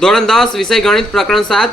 ધોરણ દસ વિષય ગણિત પ્રકરણ સાત.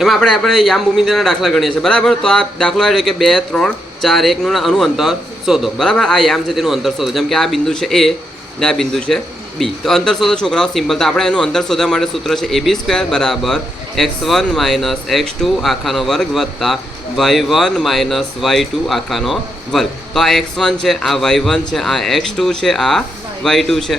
એમાં આપણે આપણે યામ ભૂમિતિના દાખલા ગણીએ છીએ. બરાબર? તો આ દાખલો આવ્યો કે બે, ત્રણ, ચાર એકનું અનુ અંતર શોધો. બરાબર? આ યામ છે તેનું અંતર શોધો. જેમ કે આ બિંદુ છે એ ને આ બિંદુ છે બી. તો અંતર શોધો છોકરાઓ. સિમ્પલ. તો આપણે એનું અંતર શોધવા માટે સૂત્ર છે એ બી સ્ક્વેર. બરાબર? X one minus x two આખાનો વર્ગ વત્તા y one minus y two આખાનો વર્ગ. તો આ એક્સ વન છે, આ વાય વન છે, આ એક્સ ટુ છે, આ વાય ટુ છે.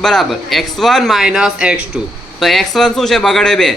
બરાબર? X one minus x two. તો એક્સ વન શું છે? બગડે બે.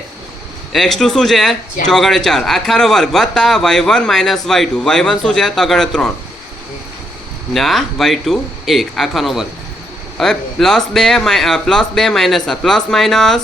એક્સ ટુ શું છે? ચોગડે ચાર. આખાનો વર્ગ વત્તા y one minus y two y one શું છે? તગડે ત્રણ. ના વાય ટુ એક. આખાનો વર્ગ. હવે પ્લસ બે પ્લસ બે માઇનસ પ્લસ માઇનસ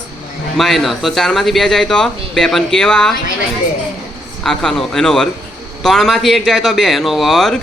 માઇનસ તો ચારમાંથી બે જાય તો બે. પણ કેવા? આખાનો એનો વર્ગ. ત્રણમાંથી એક જાય તો બે. એનો વર્ગ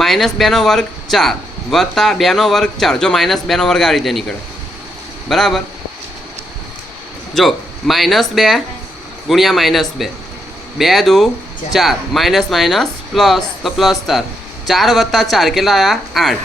માઇનસ બેનો વર્ગ ચાર. વત્તા બેનો વર્ગ ચાર. જો માઇનસ બેનો વર્ગ આ રીતે નીકળે. બરાબર? જો, માઇનસ બે ગુણ્યા માઇનસ બે. બે દુ ચાર. Minus minus plus. તો પ્લસ ચાર. ચાર વત્તા ચાર કેટલા આવ્યા આઠ.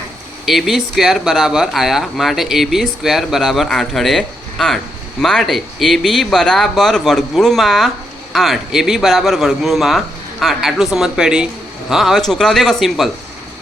એ બી સ્ક્વેર બરાબર આવ્યા માટે એ બી સ્ક્વેર બરાબર આઠડે આઠ. માટે એ બી બરાબર વર્ગમૂળમાં આઠ. એ બી બરાબર વર્ગમૂળમાં આઠ. આટલું સમજ પડી? હા, હવે છોકરાઓ દેખો સિમ્પલ.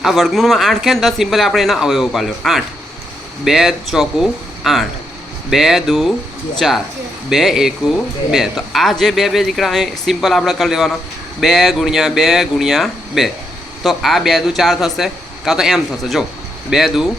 આ વર્ગમૂળમાં આઠ કે ને તો સિમ્પલ આપણે એના અવયવો પાડ્યો આઠ. બે ચોકું આઠ. બે દુ ચાર. બે એકુ બે. તો આ જે બે બે દીકરા અહીં સિમ્પલ આપણે કરી લેવાનો. બે ગુણ્યા બે ગુણ્યા બે. તો આ બે દુ ચાર થશે. કાં તો એમ થશે. જો. બે દુ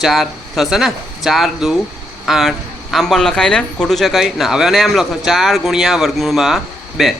ચાર થશે ને? ચાર દુ આઠ. આમ પણ લખાય ને? ખોટું છે કંઈ? ના હવે અને એમ લખો. ચાર ગુણ્યા વર્ગમૂળમાં બે.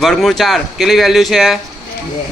વર્ગમૂળ ચાર કેટલી વેલ્યુ છે?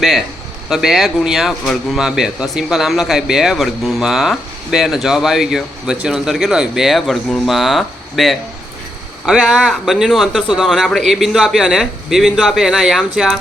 બે. તો બે ગુણ્યા વર્ગમૂળમાં બે. તો સિમ્પલ આમ લખાય. બે વર્ગમૂળમાં બે એનો જવાબ આવી ગયો. વચ્ચેનું અંતર કેટલું આવ્યું? બે, વર્ગમૂળમાં બે. હવે આ બંનેનું અંતર શોધવાનું અને આપણે એ બિંદુ આપીએ અને બે બિંદુ આપીએ એના યામ છે આ.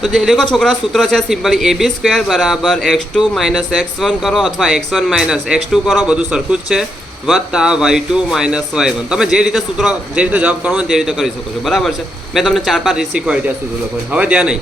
તો જે દેખો છોકરા, સૂત્ર છે સિમ્પલી એ બી સ્ક્વેર બરાબર x two minus x one કરો અથવા x one minus x two કરો, બધું સરખું જ છે. વત્તા y two minus y one. તમે જે રીતે સૂત્ર, જે રીતે જવાબ કરો તે રીતે કરી શકો છો. બરાબર છે? મેં તમને ચાર પાંચ રીત શીખવાડી ત્યાં સૂત્ર લખો હવે ધ્યાન નહીં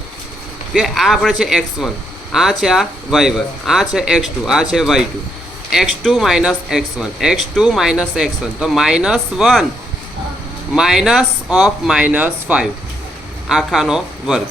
કે આ આપણે છે એક્સ વન. આ છે આ વાય વન. આ છે એક્સ ટુ. આ છે y two. X two minus x one x two minus x one તો minus one minus of minus five આખાનો વર્ગ.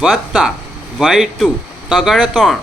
વત્તા વાય ટુ તગડે ત્રણ.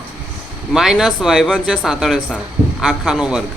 માઇનસ વાય વન છે સાતડે સાત. આખાનો વર્ગ.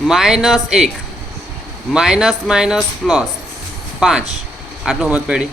માઇનસ એક. માઇનસ માઇનસ પ્લસ પાંચ. આટલું સમજ પડી?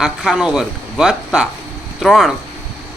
આખાનો વર્ગ. વત્તા ત્રણ.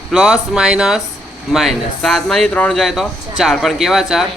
પ્લસ માઇનસ માઇનસ સાતમાંથી ત્રણ જાય તો ચાર. પણ કેવા ચાર?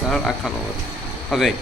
સર આખાનો હવે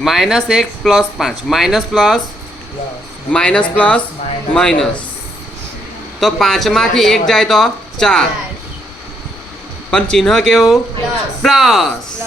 માઇનસ એક પ્લસ પાંચ. Minus plus minus plus minus. તો પાંચમાંથી એક જાય તો ચાર. પણ ચિહ્ન કેવું? પ્લસ.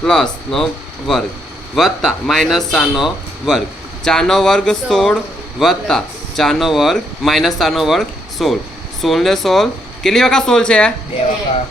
પ્લસનો વર્ગ. વત્તા. માઇનસ ચારનો વર્ગ. ચારનો વર્ગ સોળ. વત્તા. ચારનો વર્ગ. માઇનસ ચારનો વર્ગ સોળ. સોળને સોળ. કેટલી વખત સોળ છે?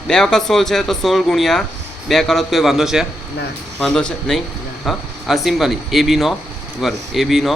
બે વખત. સોળ છે તો સોળ ગુણ્યા બે કરો કોઈ વાંધો છે? વાંધો છે? નહીં? હા? આ સિમ્પલી. એ બીનો વર્ગ. એ બીનો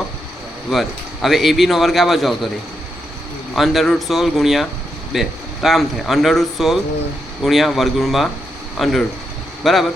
વર્ગ. હવે એ બીનો વર્ગ આ બાજુ આવતો રહે. અંડર રૂટ સોળ ગુણ્યા બે. તો આમ થાય. અંડર રૂટ સોળ ગુણ્યા વર્ગમૂળમાં અંડર રૂટ બરાબર?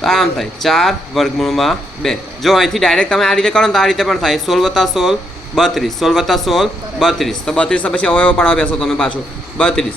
તો આમ થાય. ચાર વર્ગમૂળમાં બે. જો અહીંથી ડાયરેક્ટ તમે આ રીતે કરો ને તો આ રીતે પણ થાય. સોળ વત્તા સોળ બત્રીસ. સોળ વત્તા સોળ બત્રીસ. તો બત્રીસ પછી અવયવ પણ બેસો તમે પાછું. બત્રીસ.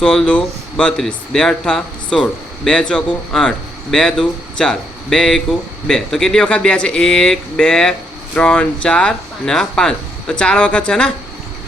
સોળ દો, બત્રીસ. બે અઠ્ઠા સોળ. બે ચોકું, આઠ. બે દુ, ચાર. બે એકુ, બે. તો કેટલી વખત બે છે? એક, બે, ત્રણ, ચાર, ના, પાંચ. તો ચાર વખત છે ને?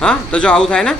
હા? તો જો આવું થાય ને?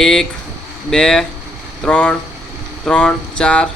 એક, બે, ત્રણ ત્રણ, ચાર,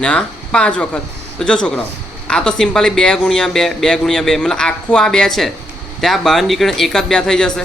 ના, પાંચ વખત. તો જો છોકરાઓ, આ તો સિમ્પલી બે ગુણ્યા બે બે ગુણ્યા બે. મતલબ આખું આ બે છે. ત્યાં બહાર નીકળીને એક જ બે થઈ જશે.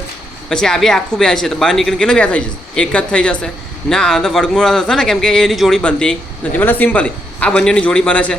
પછી આ બે આખું બે છે, તો બહાર નીકળીને કેટલું બે થઈ જશે? એક જ થઈ જશે. ના, આ તો વર્ગમૂળ થશે ને, કેમ કે એની જોડી બનતી નથી. મતલબ સિમ્પલી, આ બંનેની જોડી બને છે.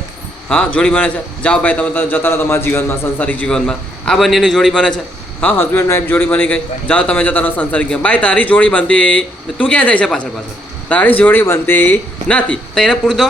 હા, જોડી બને છે. જાઓ ભાઈ, તમે જતા રહો તમારા જીવનમાં, સંસારિક જીવનમાં. આ બંનેની જોડી બને છે. હા હસબન્ડ વાઈફ જોડી બની ગઈ. જાઓ તમે જતા રહો સંસારિક જીવન ભાઈ, તારી જોડી બનતી, તું ક્યાં જાય છે પાછળ પાછળ? તારી જોડી બનતી નથી. તો એને પૂરી દો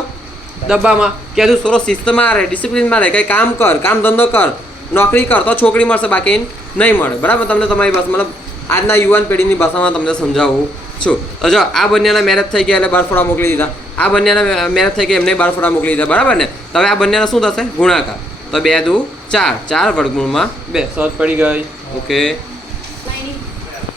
ડબ્બામાં કે તું થોડો શિસ્તમાં રહે ડિસિપ્લિનમાં રહે, કંઈ કામ કર, કામ ધંધો કર. નોકરી કર તો છોકરી મળશે, બાકી નહીં મળે. બરાબર? તમને તમારી પાસે મતલબ આજના યુવાન પેઢીની ભાષામાં તમને સમજાવું છું. તો જો, આ બંનેના મેરેજ થઈ ગયા એટલે બારફોડા મોકલી દીધા. આ બંનેના મેરેજ થઈ ગયા, એમને બારફોડા મોકલી દીધા. બરાબર ને? તો હવે આ બંનેના શું થશે? ગુણાકાર. તો બે, દુ, ચાર. ચાર વર્ગમૂળમાં બે. સહજ પડી ગઈ. ઓકે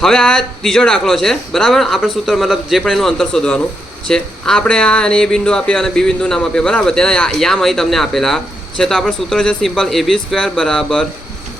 હવે આ ત્રીજો દાખલો છે. બરાબર? આપણે સૂત્ર, મતલબ જે પણ એનું અંતર શોધવાનું છે. આપણે આ અને એ બિંદુ આપીએ અને બી બિંદુ નામ આપીએ બરાબર? તેના યામ અહીં તમને આપેલા છે તો આપણે સૂત્ર છે સિમ્પલ એ બી સ્ક્વેર બરાબર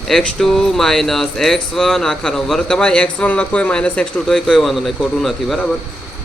x two minus x one આખાનો વર્ગ તમારે એક્સ વન લખો હોય, માઇનસ એક્સ ટુ તોય કોઈ વાંધો નહીં, ખોટું નથી, બરાબર?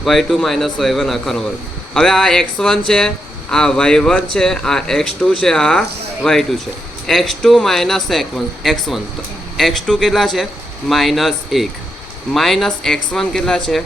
Y two minus y one આખાનો વર્ગ હવે આ એક્સ વન છે, આ વાય વન છે, આ એક્સ ટુ છે, આ વાય ટુ છે. X two minus x one x one. તો એક્સ ટુ કેટલા છે? માઇનસ એક. માઇનસ એક્સ વન કેટલા છે?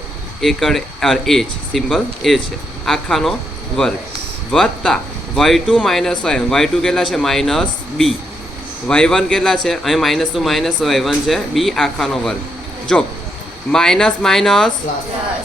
એકડ એ જ. સિમ્બલ એ છે. આખાનો વર્ગ. વત્તા y two minus y y two કેટલા છે? Minus b. વાય વન કેટલા છે? અહીં minus two minus y one છે. બી આખાનો વર્ગ. જો માઇનસ માઇનસ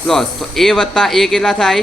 પ્લસ. તો એ વત્તા એ કેટલા થાય?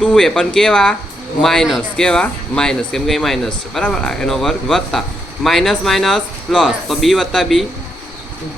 Two a. પણ કેવા? માઇનસ. કેવા? માઇનસ. કેમ કે માઇનસ છે. બરાબર? એનો વર્ગ વત્તા. Minus minus plus. તો બી વત્તા બી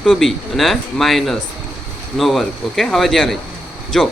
ટુ બી. અને માઇનસ નો વર્ગ. ઓકે? હવે ધ્યાન જો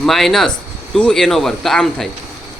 માઇનસ ટુ એનો વર્ગ. તો આમ થાય.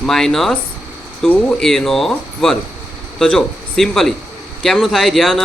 માઇનસ ટુ એનો વર્ગ તો જો સિમ્પલી કેમનું થાય ધ્યાન.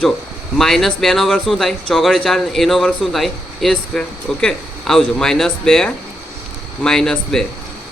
જો માઇનસ બેનો વર્ગ શું થાય ચોગડે ચાર એનો વર્ગ શું થાય એ સ્ક્વેર ઓકે આવજો માઇનસ બે માઇનસ બે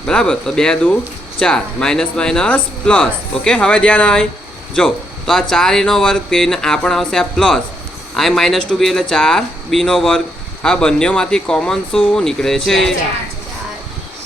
બરાબર તો બે દુ ચાર માઇનસ માઇનસ પ્લસ ઓકે હવે ધ્યાન આવે જો તો આ ચાર એનો વર્ગ તેને આ પણ આવશે આ પ્લસ. આ માઇનસ ટુ બી એટલે ચાર બીનો વર્ગ. આ બંનેમાંથી કોમન શું નીકળે છે?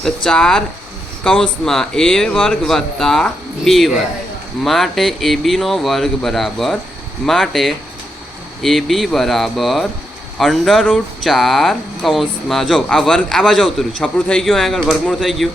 તો ચાર કૌંસમાં એ વર્ગ વત્તા બી વર્ગ. માટે એ બીનો વર્ગ બરાબર માટે એ બી બરાબર અંડરરૂટ ચાર કૌંસમાં. જો, આ વર્ગ, આ બાજુ આવતું છપડું થઈ ગયું આગળ, વર્ગમૂળ થઈ ગયું.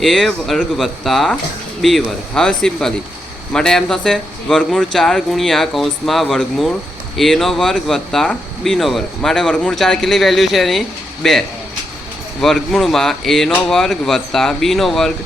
એ વર્ગ વત્તા બી વર્ગ. હવે સિમ્પલી માટે એમ થશે, વર્ગમૂળ ચાર ગુણ્યા કૌંસમાં વર્ગમૂળ એનો વર્ગ વત્તા બીનો વર્ગ. માટે વર્ગમૂળ ચાર કેટલી વેલ્યુ છે એની? બે. વર્ગમૂળમાં એનો વર્ગ વત્તા બીનો વર્ગ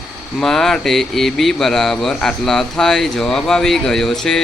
માટે એ બી બરાબર આટલા થાય જવાબ આવી ગયો છે.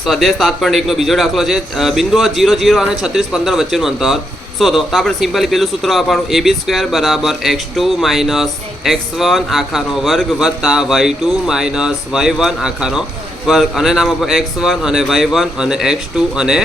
સ્વાધ્યાય સાત પોઈન્ટ એકનો બીજો દાખલો છે. બિંદુઓ જીરો જીરો અને છત્રીસ, પંદર વચ્ચેનું અંતર શોધો. તો આપણે સિમ્પલી પેલું સૂત્ર આપણું એ બી સ્ક્વેર બરાબર x two minus x one આખાનો વર્ગ વત્તા y two minus y one આખાનો વર્ગ. અને નામ આપો એક્સ વન અને વાય વન અને એક્સ ટુ અને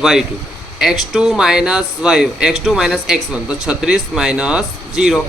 y two x two minus y x two minus x one તો છત્રીસ માઇનસ જીરો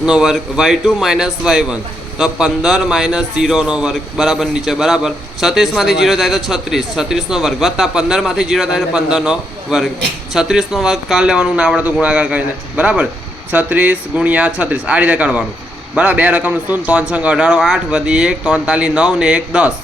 નો વર્ગ y two minus y one તો પંદર માઇનસ ઝીરોનો વર્ગ, બરાબર નીચે, બરાબર? છત્રીસમાંથી જીરો થાય તો છત્રીસ છત્રીસનો વર્ગ, વત્તા પંદરમાંથી જીરો થાય તો પંદરનો વર્ગ. છત્રીસનો વર્ગ કાઢ લેવાનું, ના આવડે તો ગુણાકાર કરીને, બરાબર? છત્રીસ ગુણ્યા છત્રીસ, આ રીતે કાઢવાનું. બરાબર? બે રકમનું શું? ત્રણ છંગ અઢારો, આઠ વધી એક ત્રણતાલીસ નવ ને એક દસ.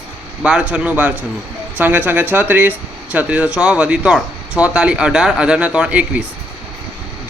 બાર છન્નું બાર છન્નું. સંગે છંગે છત્રીસ છત્રીસ છ વધી ત્રણ. છ તાલી અઢાર અઢારને ત્રણ એકવીસ.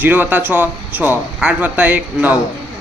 જીરો વત્તા છ છ. આઠ વત્તા એક નવ.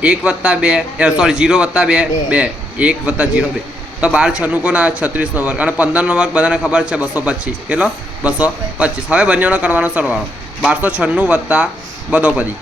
એક વત્તા બે સોરી જીરો વત્તા બે બે. એક વત્તા જીરો બે. તો બાર છનું કોના છત્રીસનો વર્ગ. અને પંદરનો વર્ગ બધાને ખબર છે? બસો પચીસ. કેટલો? બસો પચીસ. હવે બંનેનો કરવાનો સરવાળો. બારસો છન્નું વત્તા બધોપદી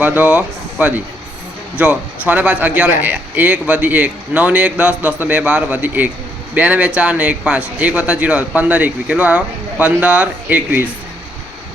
બધોપદી જો છ ને પાંચ અગિયાર એક વધી એક. નવ ને એક દસ. દસ ને બે બાર વધી એક. બે ને બે, ચાર ને એક, પાંચ. એક વત્તા જીરો, પંદર એકવીસ. કેટલો આવ્યો? પંદર એકવીસ.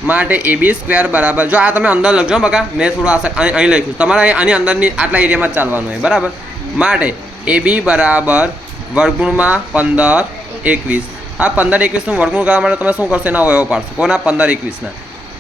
માટે એ બી સ્ક્વેર બરાબર. જો આ તમે અંદર લખજો બકા. મેં થોડું આ અહીં લખ્યું. તમારે આની અંદરની આટલા એરિયામાં ચાલવાનું હોય. બરાબર? માટે એ બી બરાબર વર્ગુણમાં પંદર એકવીસ. આ પંદર એકવીસનું વર્ગુણ કરવા માટે તમે શું કરશો? એના વયો પાડશો. કોના? પંદર એકવીસના.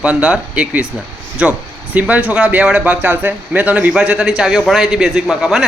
પંદર એકવીસના. જો, સિમ્પલ છોકરા બે વડે ભાગ ચાલશે. મેં તમને વિભાજ્યતાની ચાવીઓ ભણાવી હતી બેઝિકમાં, ખબર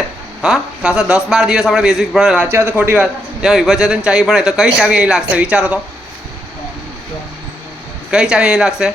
હા? ખાસા દસ બાર દિવસ આપણે બેઝિક ભણે સાચી વાત ખોટી વાત? ત્યાં વિભાજન ચાવી ભણે તો કઈ ચાવી અહીં લાગશે? વિચારો તો. કઈ ચાવી અહીં લાગશે?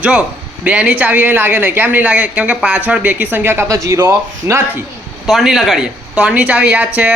જો, બેની ચાવી અહીં લાગે નહીં. કેમ નહીં લાગે? કેમ કે પાછળ બેકી સંખ્યા કાં તો જીરો નથી. ત્રણની લગાડીએ. ત્રણની ચાવી યાદ છે?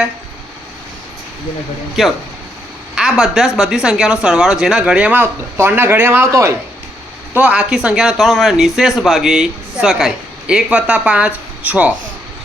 કેવું? આ બધા બધી સંખ્યાનો સરવાળો જેના ઘડિયામાં આવતો ત્રણના ઘડિયામાં આવતો હોય. તો આખી સંખ્યાના ત્રણ વડે નિશેષ ભાગી શકાય. એક વત્તા પાંચ છ.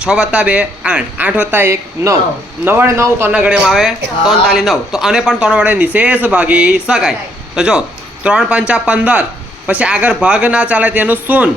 છ વત્તા બે આઠ. આઠ વત્તા એક નવ. નવ. વડે નવ ત્રણના ઘડિયામાં આવે ત્રણ તાલી નવ. તો આને પણ ત્રણ વડે નિશેષ ભાગી શકાય. તો જો ત્રણ પંચા પંદર. પછી આગળ ભાગ ના ચાલે તેનું શૂન.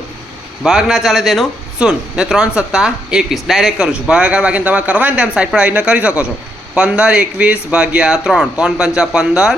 ભાગ ના ચાલે તેનું શૂન. ને ત્રણ સત્તા એકવીસ. ડાયરેક્ટ કરું છું. ભાગાકાર બાકીને તમારે કરવા ને તેમ સાઈડ પર આવીને કરી શકો છો. પંદર એકવીસ ભાગ્યા ત્રણ. ત્રણ પંચા પંદર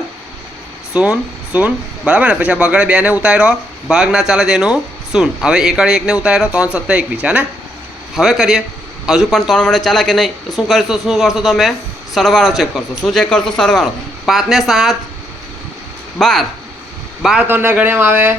શૂન શૂન બરાબર ને? પછી આ બગડે બેને ઉતાર્યો. ભાગ ના ચાલે તેનું શૂન હવે એકડ એકને ઉતાર્યો ત્રણ સત્તા એક છે ને? હવે કરીએ. હજુ પણ ત્રણ વડે ચાલે કે નહીં? તો શું કરશો? શું કરશો તમે? સરવાળો ચેક કરશો. શું ચેક કરશો? સરવાળો. પાંચને સાત. બાર. બાર ત્રણને ગણ્યામાં આવે?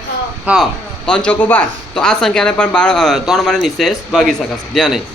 હા. ત્રણ ચોખ્ખું બાર. તો આ સંખ્યાને પણ બાર ત્રણ વડે નિશેષ ભાગી શકાશે. ધ્યાન નહીં.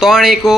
ત્રણ એકુ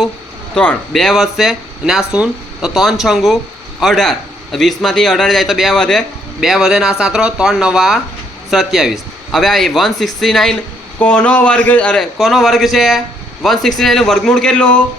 ત્રણ. બે વધશે અને આ શૂન તો ત્રણ છંગુ અઢાર. વીસમાંથી અઢાર જાય તો બે વધે. બે વધે ના સાતરો, ત્રણ નવા, સત્યાવીસ. હવે આ વન સિક્સટી નાઇન કોનો વર્ગ, અરે, કોનો વર્ગ છે? વન સિક્સટી નાઇનનું વર્ગમૂળ કેટલું?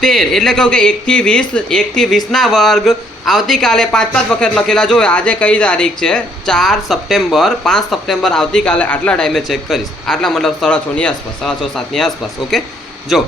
તેર. એટલે કહું કે એકથી વીસ, એકથી વીસના વર્ગ. આવતીકાલે પાંચ પાંચ વખત લખેલા જોવે. આજે કઈ તારીખ છે? ચાર સપ્ટેમ્બર. પાંચ સપ્ટેમ્બર આવતીકાલે આટલા ટાઈમે ચેક કરીશ. આટલા મતલબ સાડા છની આસપાસ, સાડા છ સાતની આસપાસ, ઓકે? જો,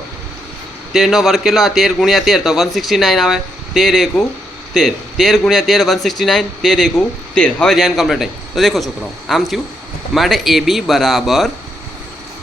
તેરનો વર્ગ કેટલો? તેર ગુણ્યા તેર, તો વન સિક્સટી નાઇન આવે. તેર એકુ તેર. તેર ગુણ્યા તેર વન સિક્સટી નાઇન તેર એકુ તેર. હવે ધ્યાન કમ્પ્લીટ થાય. તો દેખો છોકરાઓ આમ થયું. માટે એ બી બરાબર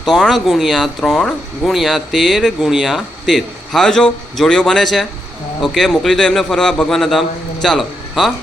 ત્રણ ગુણ્યા ત્રણ ગુણ્યા તેર ગુણ્યા તેર. હવે જો જોડીઓ બને છે. ઓકે, મોકલી દો એમને ફરવા ભગવાનના ધામ. ચાલો, હા?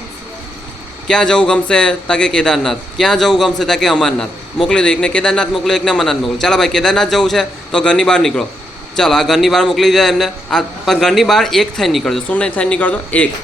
ક્યાં જવું ગમશે? તાકે કેદારનાથ. ક્યાં જવું ગમશે? તાકે અમરનાથ. મોકલી દો, એકને કેદારનાથ મોકલો, એકને અમરનાથ મોકલો. ચાલો ભાઈ, કેદારનાથ જવું છે, તો ઘરની બહાર નીકળો. ચાલો, આ ઘરની બહાર મોકલી દે એમને. આ પણ ઘરની બહાર એક થઈને નીકળજો. શું નહીં, થઈને નીકળજો? એક.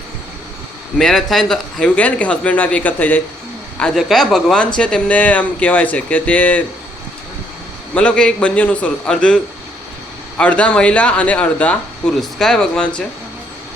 મેરેજ થાય ને તો એવું કહે ને કે હસબન્ડ વાઈફ એક જ થઈ જાય. આ જે કયા ભગવાન છે તેમને આમ કહેવાય છે કે તે મતલબ કે એક બંનેનું સ્વરૂપ, અર્ધ, અડધા મહિલા અને અડધા પુરુષ. કયા ભગવાન છે?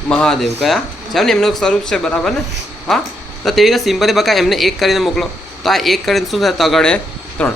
મહાદેવ. કયા? છે ને એમનું સ્વરૂપ છે, બરાબર ને? હા? તો તેવી રીતે સિમ્પલી બકા એમને એક કરીને મોકલો. તો આ એક કરીને શું થાય? તગડે ત્રણ.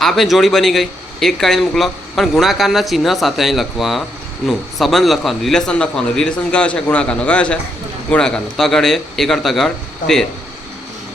આપણે જોડી બની ગઈ. એક કરીને મોકલો. પણ ગુણાકારના ચિહ્ન સાથે અહીં લખવાનું. સંબંધ લખવાનું રિલેશન લખવાનું. રિલેશન કયો છે? ગુણાકારનો. કયો છે? ગુણાકારનો એ એકડ તગડ તેર.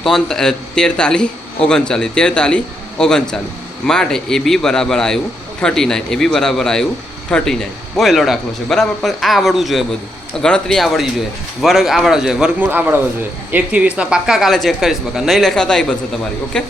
ત્રણ ત- અ, તેર તાલી ઓગણચાલીસ. તેરતાલી ઓગણચાલીસ. માટે એ બી બરાબર આવ્યું થર્ટી નાઇન. એ બી બરાબર આવ્યું થર્ટી નાઇન. બોયલો દાખલો છે. બરાબર? પણ આ આવડવું જોઈએ બધું. ગણતરી આવડવી જોઈએ. વર્ગ આવડવા જોઈએ. વર્ગમૂળ આવડવા જોઈએ. એકથી વીસના પાક્કા કાલે ચેક કરીશ બકા. નહીં લખાતા એ બધું તમારી ઓકે?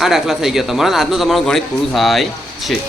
આ દાખલા થઈ ગયા તમારા આજનું તમારું ગણિત પૂરું થાય છે.